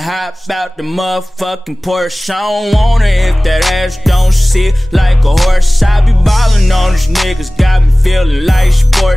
Hop out the motherfucking Porsche. I don't want it if that ass don't sit like a horse. I be ballin' on these niggas, got me feelin' like sports.